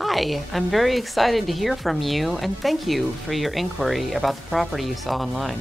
Hi, I'm very excited to hear from you and thank you for your inquiry about the property you saw online.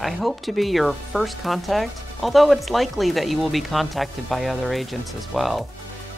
I hope to be your first contact, although it's likely that you will be contacted by other agents as well.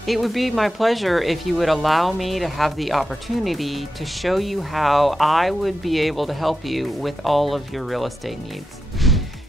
It would be my pleasure if you would allow me to have the opportunity to show you how I would be able to help you with all of your real estate needs.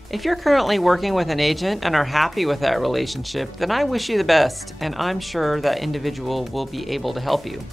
If you're currently working with an agent and are happy with that relationship, then I wish you the best, and I'm sure that individual will be able to help you.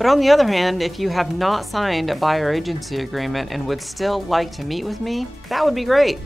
But on the other hand, if you have not signed a buyer agency agreement and would still like to meet with me, that would be great.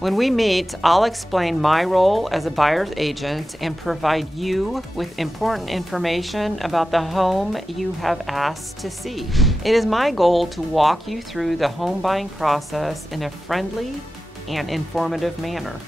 When we meet, I'll explain my role as a buyer's agent and provide you with important information about the home you have asked to see. It is my goal to walk you through the home buying process in a friendly and informative manner,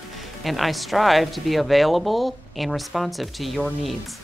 and I strive to be available and responsive to your needs.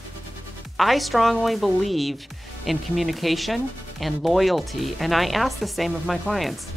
I strongly believe in communication and loyalty, and I ask the same of my clients.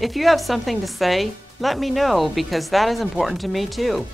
If you have something to say, let me know because that is important to me too.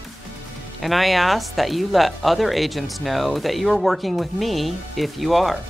And I ask that you let other agents know that you are working with me if you are.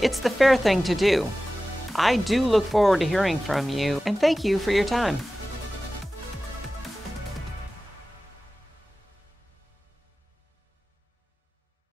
It's the fair thing to do. I do look forward to hearing from you and thank you for your time.